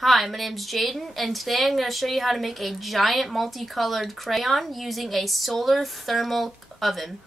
Hi, my name is Jaden, and today I'm going to show you how to make a giant multicolored crayon using a solar thermal oven.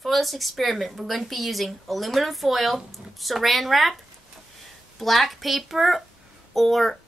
For this experiment, we're going to be using aluminum foil, saran wrap, black paper or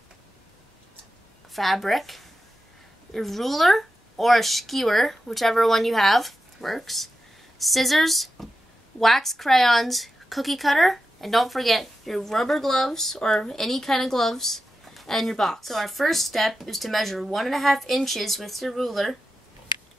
fabric, a ruler or a skewer, whichever one you have works, scissors, wax crayons, cookie cutter, and don't forget your rubber gloves or any kind of gloves and your box. So our first step is to measure one and a half inches with your ruler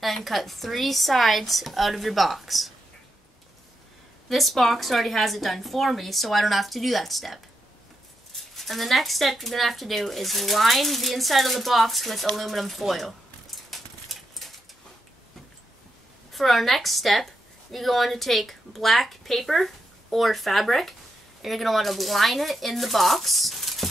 and cut three sides out of your box. This box already has it done for me, so I don't have to do that step. And the next step you're going to have to do is line the inside of the box with aluminum foil. For our next step, you're going to take black paper or fabric, and you're going to want to line it in the box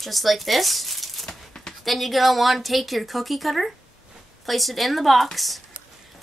just like this. Then you're going to want to take your cookie cutter, place it in the box,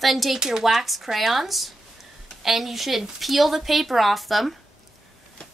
then take your wax crayons, and you should peel the paper off them,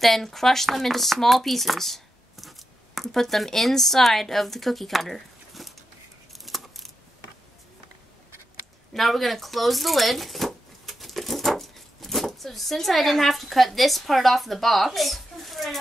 then crush them into small pieces, and put them inside of the cookie cutter. Now we're going to close the lid. So since I didn't have to cut this part off the box,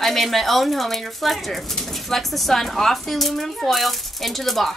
I made my own homemade reflector, reflects the sun off the aluminum foil into the box.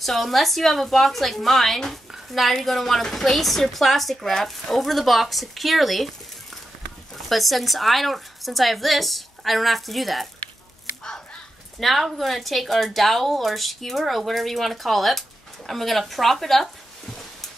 So unless you have a box like mine, now you're going to want to place your plastic wrap over the box securely. But since I don't, since I have this, I don't have to do that. Now we're going to take our dowel or skewer or whatever you want to call it, and we're going to prop it up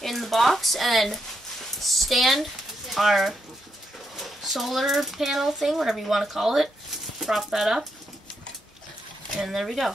in the box and stand our solar panel thing, whatever you want to call it. Prop that up. And there we go.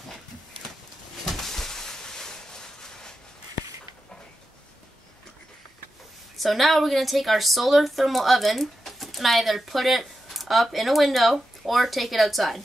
So now we're going to take our solar thermal oven and either put it up in a window or take it outside.